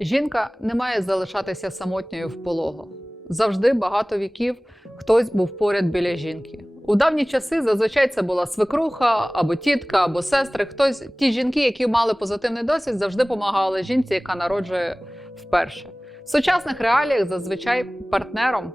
Жінка не має залишатися самотньою в пологах. Завжди багато віків хтось був поряд біля жінки. У давні часи зазвичай це була свекруха або тітка, або сестри. Хтось ті жінки, які мали позитивний досвід, завжди допомагали жінці, яка народжує вперше. В сучасних реаліях зазвичай партнером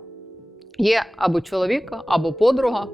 є або чоловік, або подруга.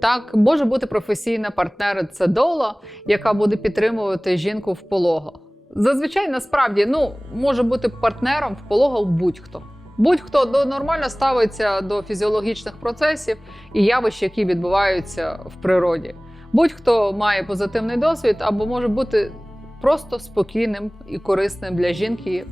Так, може бути професійна партнер це дола, яка буде підтримувати жінку в пологах. Зазвичай насправді ну, може бути партнером в пологах будь-хто. Будь-хто до- нормально ставиться до фізіологічних процесів і явищ, які відбуваються в природі. Будь-хто має позитивний досвід або може бути просто спокійним і корисним для жінки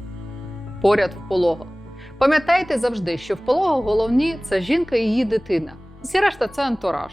поряд в пологах. Пам'ятайте завжди, що в пологах головні це жінка і її дитина. Всі решта це антураж.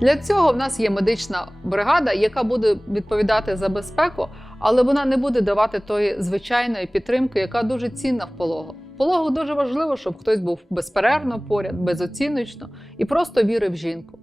Для цього в нас є медична бригада, яка буде відповідати за безпеку, але вона не буде давати тої звичайної підтримки, яка дуже цінна в пологах. В пологах дуже важливо, щоб хтось був безперервно поряд, безоціночно і просто вірив в жінку.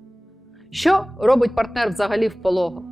Що робить партнер взагалі в пологах?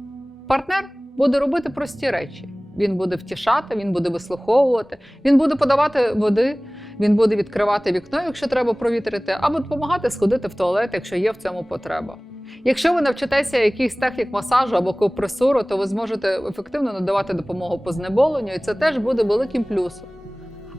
Партнер буде робити прості речі. Він буде втішати, він буде вислуховувати, він буде подавати води, він буде відкривати вікно, якщо треба провітрити, або допомагати сходити в туалет, якщо є в цьому потреба. Якщо ви навчитеся якихось технік масажу або компресуру, то ви зможете ефективно надавати допомогу по знеболенню, і це теж буде великим плюсом.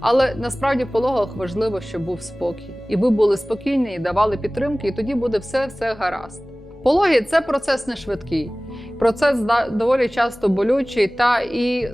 Але насправді в пологах важливо, щоб був спокій, і ви були спокійні і давали підтримки, і тоді буде все, все гаразд. Пологи це процес не швидкий, процес доволі часто болючий, та і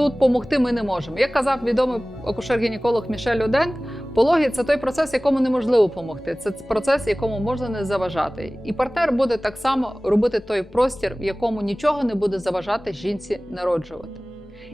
тут допомогти ми не можемо. Як казав відомий акушер-гінеколог Мішель Оден, пологи це той процес, якому неможливо допомогти. Це процес, якому можна не заважати. І партнер буде так само робити той простір, в якому нічого не буде заважати жінці народжувати.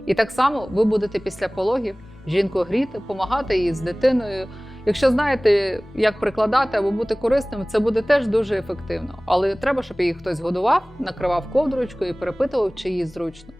І так само ви будете після пологів жінку гріти, допомагати їй з дитиною. Якщо знаєте, як прикладати або бути корисним, це буде теж дуже ефективно. Але треба, щоб її хтось годував, накривав ковдрочкою і перепитував, чи їй зручно.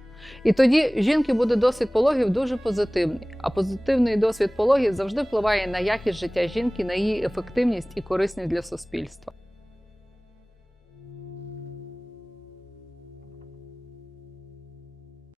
І тоді жінки буде досвід пологів дуже позитивний. А позитивний досвід пологів завжди впливає на якість життя жінки, на її ефективність і корисність для суспільства.